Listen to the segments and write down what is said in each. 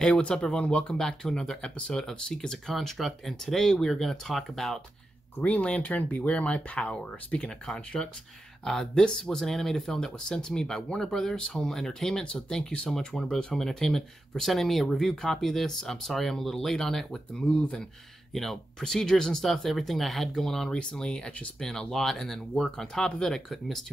Hey, what's up, everyone? Welcome back to another episode of Siike as a Construct. And today we are going to talk about Green Lantern Beware My Power. Speaking of constructs, uh, this was an animated film that was sent to me by Warner Brothers Home Entertainment. So thank you so much, Warner Brothers Home Entertainment, for sending me a review copy of this. I'm sorry I'm a little late on it with the move and you know procedures and stuff everything i had going on recently it's just been a lot and then work on top of it i couldn't miss too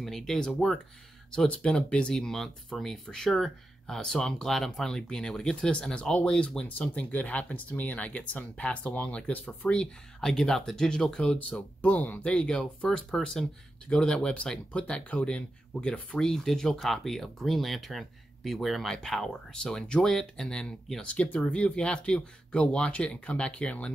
many days of work so it's been a busy month for me for sure uh, so I'm glad I'm finally being able to get to this. And as always, when something good happens to me and I get something passed along like this for free, I give out the digital code. So boom, there you go. First person to go to that website and put that code in will get a free digital copy of Green Lantern beware my power. So enjoy it and then, you know, skip the review if you have to. Go watch it and come back here and lend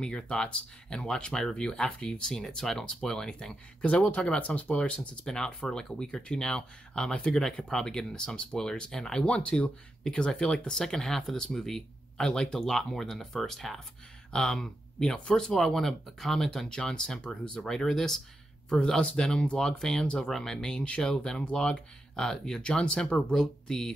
me your thoughts and watch my review after you've seen it so I don't spoil anything. Because I will talk about some spoilers since it's been out for like a week or two now. Um, I figured I could probably get into some spoilers and I want to because I feel like the second half of this movie I liked a lot more than the first half. Um, you know, first of all, I want to comment on John Semper, who's the writer of this. For us Venom vlog fans over on my main show, Venom vlog, uh, you know, John Semper wrote the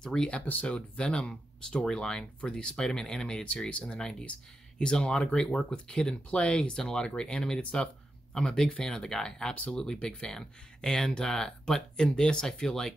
three episode Venom storyline for the Spider Man animated series in the 90s. He's done a lot of great work with Kid and Play, he's done a lot of great animated stuff. I'm a big fan of the guy, absolutely big fan. And, uh, but in this, I feel like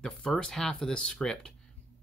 the first half of this script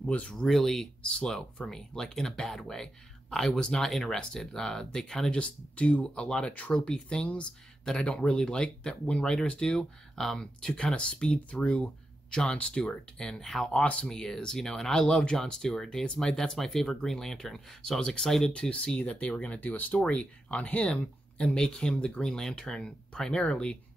was really slow for me, like in a bad way. I was not interested. Uh, they kind of just do a lot of tropey things that I don't really like that when writers do um, to kind of speed through John Stewart and how awesome he is, you know, and I love John Stewart. It's my that's my favorite Green Lantern. So I was excited to see that they were going to do a story on him and make him the Green Lantern primarily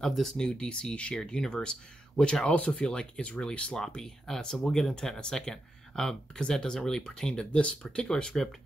of this new DC shared universe, which I also feel like is really sloppy. Uh, so we'll get into that in a second uh, because that doesn't really pertain to this particular script.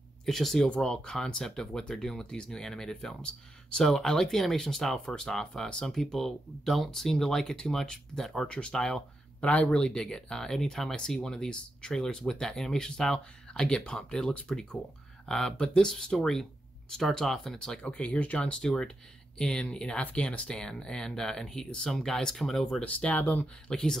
It's just the overall concept of what they're doing with these new animated films. So I like the animation style first off. Uh, some people don't seem to like it too much, that Archer style, but I really dig it. Uh, anytime I see one of these trailers with that animation style, I get pumped. It looks pretty cool. Uh, but this story starts off and it's like, okay, here's John Stewart in in Afghanistan, and uh, and he some guys coming over to stab him. Like he's a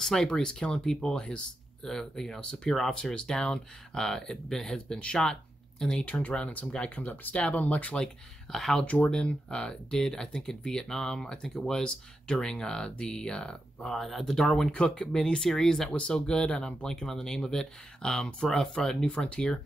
sniper, he's killing people. His uh, you know superior officer is down, uh, it been, has been shot and then he turns around and some guy comes up to stab him, much like uh, Hal Jordan uh, did, I think in Vietnam, I think it was during uh, the uh, uh, the Darwyn Cooke miniseries that was so good, and I'm blanking on the name of it um, for, uh, for New Frontier.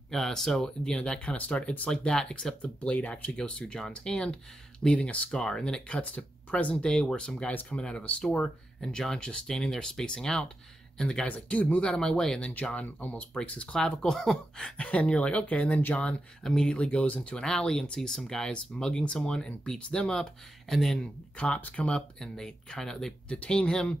so you know that kind of start. It's like that, except the blade actually goes through John's hand, leaving a scar, and then it cuts to present day where some guy's coming out of a store and John's just standing there spacing out and the guy's like, dude, move out of my way. And then John almost breaks his clavicle. and you're like, okay. And then John immediately goes into an alley and sees some guys mugging someone and beats them up. And then cops come up and they kind of they detain him,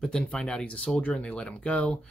but then find out he's a soldier and they let him go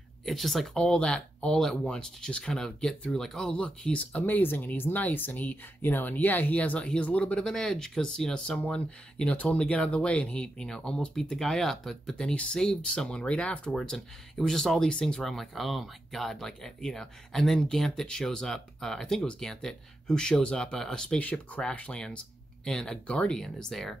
it's just like all that all at once to just kind of get through like oh look he's amazing and he's nice and he you know and yeah he has a he has a little bit of an edge because you know someone you know told him to get out of the way and he you know almost beat the guy up but but then he saved someone right afterwards. And it was just all these things where i'm like oh my god like eh, you know. And then ganthet shows up uh, i think it was ganthet who shows up a, a spaceship crash lands and a guardian is there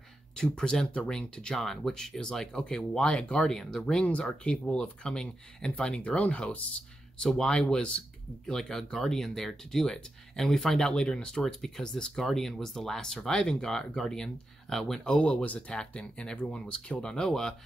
to present the ring to John, which is like, okay, why a guardian? The rings are capable of coming and finding their own hosts. So why was like a guardian there to do it? And we find out later in the story it's because this guardian was the last surviving gu- guardian uh, when Oa was attacked and, and everyone was killed on Oa.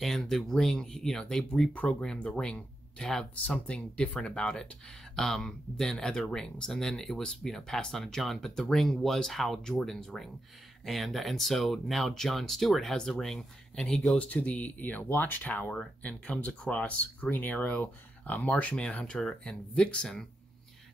And the ring, you know, they reprogrammed the ring to have something different about it um, than other rings. And then it was, you know, passed on to John. But the ring was Hal Jordan's ring and and so now John Stewart has the ring, and he goes to the you know watchtower and comes across Green Arrow, uh, Martian Manhunter, and Vixen,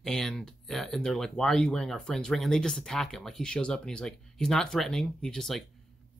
and uh, and they're like, "Why are you wearing our friend's ring?" And they just attack him. Like he shows up and he's like, he's not threatening. He's just like,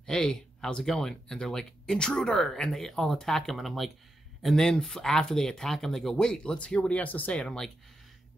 "Hey, how's it going?" And they're like, "Intruder!" And they all attack him. And I'm like, and then after they attack him, they go, "Wait, let's hear what he has to say." And I'm like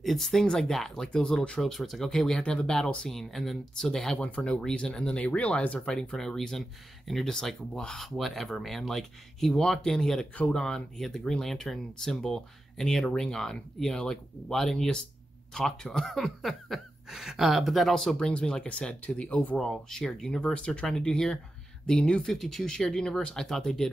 it's things like that, like those little tropes where it's like, okay, we have to have a battle scene, and then so they have one for no reason, and then they realize they're fighting for no reason, and you're just like, whatever, man. Like he walked in, he had a coat on, he had the Green Lantern symbol, and he had a ring on. You know, like why didn't you just talk to him? uh, but that also brings me, like I said, to the overall shared universe they're trying to do here. The New 52 shared universe, I thought they did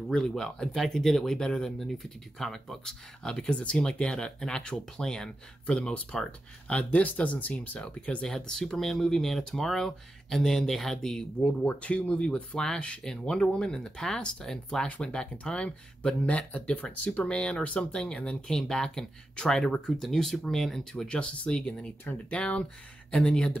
really well. In fact, they did it way better than the New 52 comic books uh, because it seemed like they had a, an actual plan for the most part. Uh, this doesn't seem so because they had the Superman movie, Man of Tomorrow, and then they had the World War II movie with Flash and Wonder Woman in the past, and Flash went back in time but met a different Superman or something, and then came back and tried to recruit the new Superman into a Justice League, and then he turned it down. And then you had the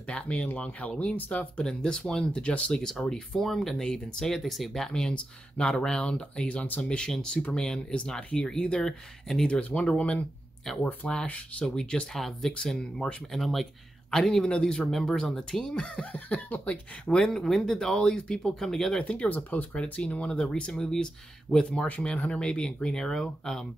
Batman Long Halloween stuff, but in this one, the Justice League is already formed, and they even say it. They say Batman's not around; he's on some mission. Superman is not here either, and neither is Wonder Woman or Flash. So we just have Vixen, Martian, and I'm like, I didn't even know these were members on the team. like when when did all these people come together? I think there was a post credit scene in one of the recent movies with Martian Manhunter maybe and Green Arrow. Um,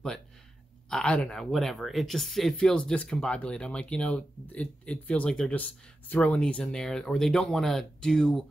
but I, don't know, whatever. It just it feels discombobulated. I'm like, you know, it it feels like they're just throwing these in there, or they don't want to do.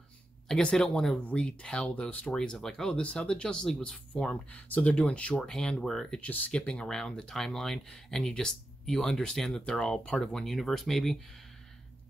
I guess they don't want to retell those stories of like, oh, this is how the Justice League was formed. So they're doing shorthand where it's just skipping around the timeline, and you just you understand that they're all part of one universe, maybe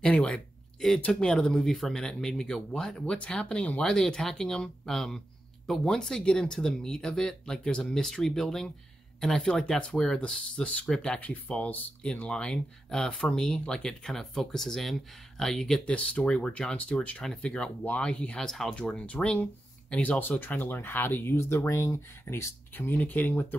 anyway, it took me out of the movie for a minute and made me go, "What? What's happening? And why are they attacking them?" Um, but once they get into the meat of it, like there's a mystery building, and I feel like that's where the the script actually falls in line uh, for me. Like it kind of focuses in. Uh, you get this story where John Stewart's trying to figure out why he has Hal Jordan's ring and he's also trying to learn how to use the ring and he's communicating with the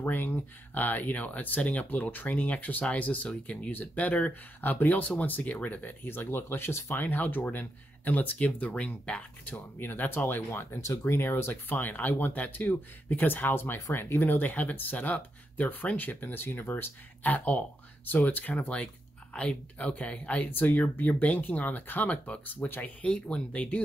ring uh, you know uh, setting up little training exercises so he can use it better uh, but he also wants to get rid of it he's like look let's just find hal jordan and let's give the ring back to him you know that's all i want and so green arrow's like fine i want that too because hal's my friend even though they haven't set up their friendship in this universe at all so it's kind of like I okay. I so you're you're banking on the comic books, which I hate when they do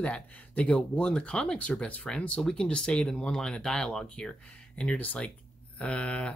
that. They go, well, in the comics are best friends, so we can just say it in one line of dialogue here, and you're just like, uh,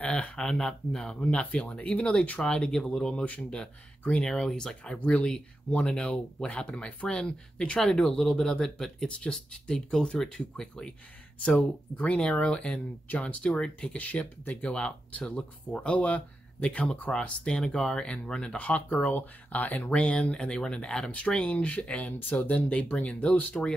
uh, I'm not no, I'm not feeling it. Even though they try to give a little emotion to Green Arrow, he's like, I really want to know what happened to my friend. They try to do a little bit of it, but it's just they go through it too quickly. So Green Arrow and John Stewart take a ship. They go out to look for Oa they come across Thanagar and run into Hawkgirl uh, and Rann, and they run into Adam Strange, and so then they bring in those story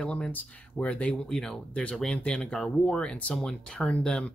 elements where they, you know, there's a Rann Thanagar war, and someone turned them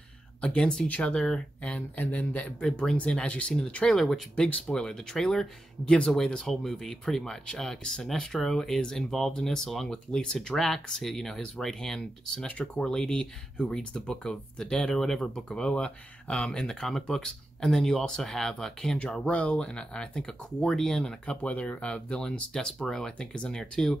against each other and and then the, it brings in as you've seen in the trailer which big spoiler the trailer gives away this whole movie pretty much uh, sinestro is involved in this along with lyssa drak you know his right hand sinestro corps lady who reads the book of the dead or whatever book of oa um, in the comic books and then you also have uh, Kanjar and uh, I think a Cordian and a couple other uh, villains. Despero, I think, is in there too.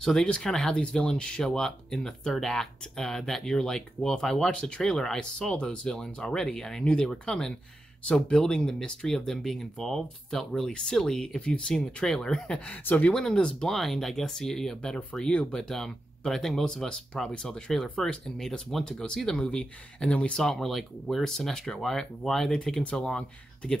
So they just kind of have these villains show up in the third act uh, that you're like, well, if I watched the trailer, I saw those villains already and I knew they were coming. So building the mystery of them being involved felt really silly if you've seen the trailer. so if you went into this blind, I guess you, you know, better for you. But um, but I think most of us probably saw the trailer first and made us want to go see the movie. And then we saw it and we're like, where's Sinestro? Why why are they taking so long to get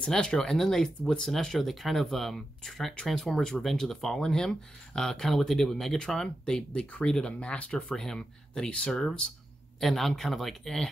Sinestro? And then they with Sinestro they kind of um, tra- Transformers Revenge of the Fallen him, uh, kind of what they did with Megatron. They they created a master for him that he serves, and I'm kind of like, eh.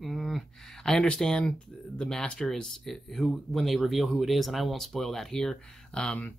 Mm. I understand the master is who when they reveal who it is, and I won't spoil that here. Um,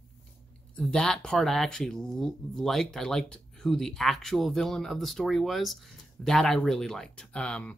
that part I actually l- liked. I liked who the actual villain of the story was, that I really liked. Um,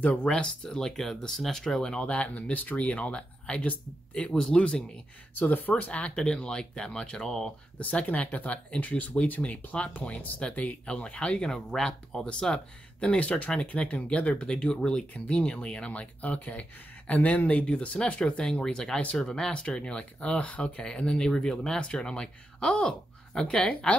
the rest, like uh, the Sinestro and all that, and the mystery and all that, I just it was losing me. So the first act I didn't like that much at all. The second act I thought introduced way too many plot points that they. I'm like, how are you going to wrap all this up? Then they start trying to connect them together, but they do it really conveniently, and I'm like, okay. And then they do the Sinestro thing where he's like, I serve a master, and you're like, oh, okay. And then they reveal the master, and I'm like, oh, Okay, I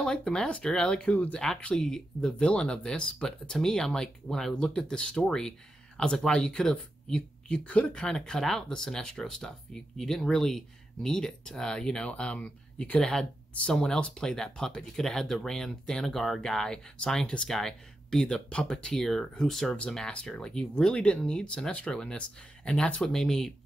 like the master. I like who's actually the villain of this. But to me, I'm like when I looked at this story, I was like, wow, you could have you you could have kind of cut out the Sinestro stuff. You you didn't really need it. Uh, you know, um, you could have had someone else play that puppet. You could have had the Rann Thanagar guy, scientist guy, be the puppeteer who serves the master. Like you really didn't need Sinestro in this, and that's what made me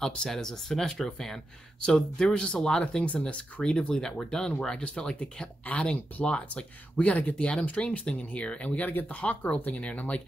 upset as a Sinestro fan. So there was just a lot of things in this creatively that were done where I just felt like they kept adding plots. Like we got to get the Adam Strange thing in here, and we got to get the Hawkgirl thing in there, and I'm like.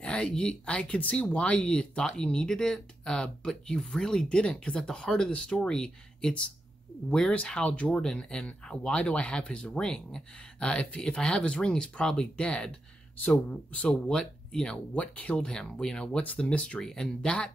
Eh, you, I could see why you thought you needed it, uh, but you really didn't, because at the heart of the story, it's where's Hal Jordan and why do I have his ring? Uh, if if I have his ring, he's probably dead. So so what you know what killed him? You know what's the mystery? And that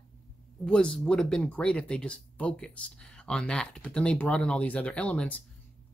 was would have been great if they just focused on that. But then they brought in all these other elements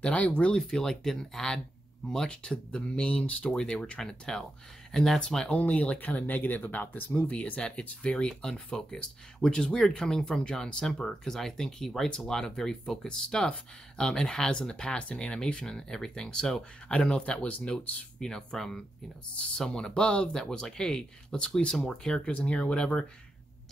that I really feel like didn't add much to the main story they were trying to tell. And that's my only like kind of negative about this movie is that it's very unfocused, which is weird coming from John Semper because I think he writes a lot of very focused stuff um, and has in the past in animation and everything. So I don't know if that was notes, you know, from you know someone above that was like, hey, let's squeeze some more characters in here or whatever.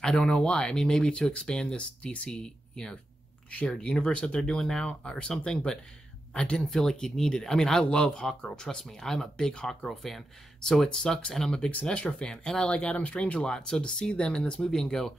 I don't know why. I mean, maybe to expand this DC, you know, shared universe that they're doing now or something, but I didn't feel like you needed it. I mean, I love Hawkgirl, trust me. I'm a big Hawkgirl fan. So it sucks, and I'm a big Sinestro fan, and I like Adam Strange a lot. So to see them in this movie and go,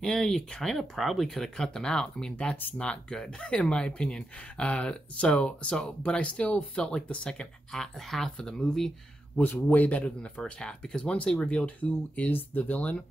yeah, you kind of probably could have cut them out. I mean, that's not good, in my opinion. Uh, so, so, but I still felt like the second half of the movie was way better than the first half because once they revealed who is the villain,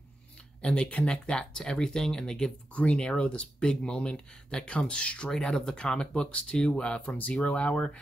and they connect that to everything and they give green arrow this big moment that comes straight out of the comic books too uh, from zero hour.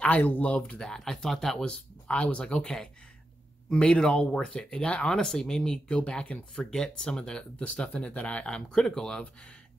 I loved that. I thought that was i was like okay made it all worth it. It honestly made me go back and forget some of the the stuff in it that I, i'm critical of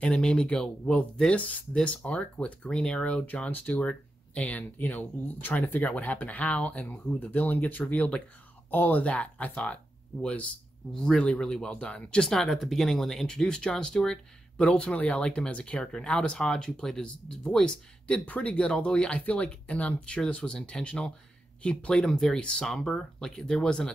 and it made me go well this this arc with green arrow john stewart and you know trying to figure out what happened to hal and who the villain gets revealed like all of that i thought was really, really well done. Just not at the beginning when they introduced John Stewart, but ultimately I liked him as a character. And Aldis Hodge, who played his voice, did pretty good, although he, I feel like, and I'm sure this was intentional, he played him very somber. Like there wasn't a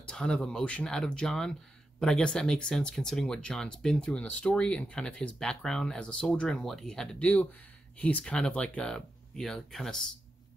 ton of emotion out of John, but I guess that makes sense considering what John's been through in the story and kind of his background as a soldier and what he had to do. He's kind of like a, you know, kind of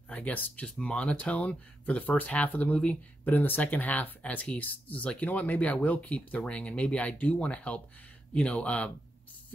I guess, just monotone for the first half of the movie. But in the second half, as he's like, you know what, maybe I will keep the ring, and maybe I do want to help, you know, uh,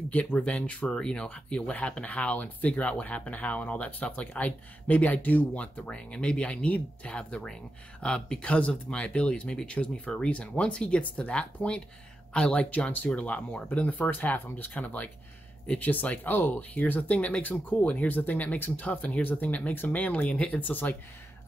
get revenge for you know, you know what happened to Hal and figure out what happened to Hal and all that stuff. Like I maybe I do want the ring, and maybe I need to have the ring uh, because of my abilities. Maybe it chose me for a reason. Once he gets to that point, I like John Stewart a lot more. But in the first half, I'm just kind of like it's just like, oh, here's the thing that makes him cool, and here's the thing that makes him tough, and here's the thing that makes him manly, and it's just like,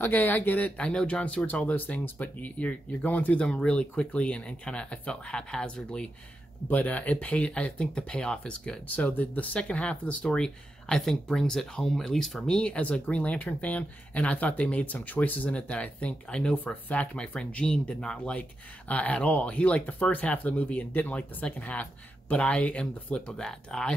okay, I get it. I know John Stewart's all those things, but you're you're going through them really quickly and, and kind of I felt haphazardly, but uh, it pay. I think the payoff is good. So the the second half of the story. I think brings it home, at least for me as a Green Lantern fan. And I thought they made some choices in it that I think I know for a fact my friend Gene did not like uh, at all. He liked the first half of the movie and didn't like the second half but I am the flip of that. I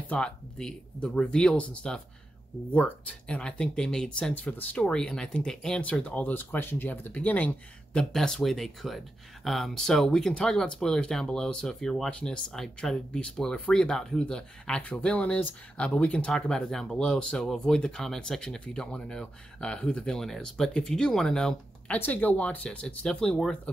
thought the the reveals and stuff worked, and I think they made sense for the story, and I think they answered all those questions you have at the beginning the best way they could. Um, so we can talk about spoilers down below. So if you're watching this, I try to be spoiler free about who the actual villain is, uh, but we can talk about it down below. So avoid the comment section if you don't want to know uh, who the villain is. But if you do want to know, I'd say go watch this. It's definitely worth a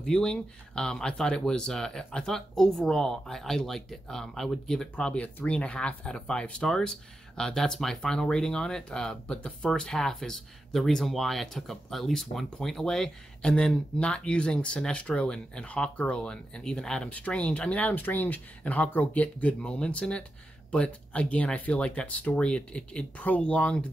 viewing. Um, I thought it was. Uh, I thought overall I, I liked it. Um, I would give it probably a three and a half out of five stars. Uh, that's my final rating on it. Uh, but the first half is the reason why I took a, at least one point away. And then not using Sinestro and, and Hawkgirl and, and even Adam Strange. I mean, Adam Strange and Hawkgirl get good moments in it. But again, I feel like that story, it, it, it prolonged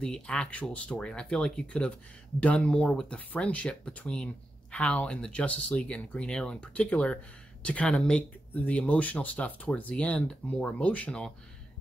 the actual story. And I feel like you could have done more with the friendship between Hal and the Justice League and Green Arrow in particular to kind of make the emotional stuff towards the end more emotional.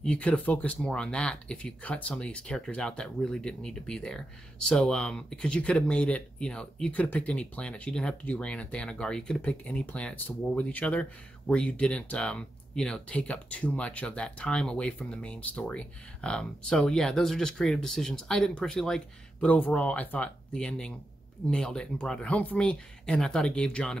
You could have focused more on that if you cut some of these characters out that really didn't need to be there. So, um, because you could have made it, you know, you could have picked any planets. You didn't have to do Rann and Thanagar. You could have picked any planets to war with each other where you didn't, um, you know take up too much of that time away from the main story. Um, so yeah those are just creative decisions i didn't personally like but overall i thought the ending nailed it and brought it home for me and i thought it gave john a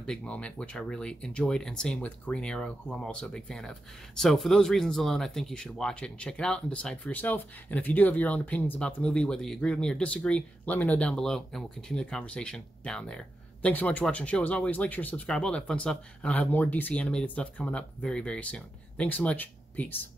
big moment which i really enjoyed and same with green arrow who i'm also a big fan of. So for those reasons alone i think you should watch it and check it out and decide for yourself and if you do have your own opinions about the movie whether you agree with me or disagree let me know down below and we'll continue the conversation down there Thanks so much for watching the show. As always, like, share, subscribe, all that fun stuff. And I'll have more DC animated stuff coming up very, very soon. Thanks so much. Peace.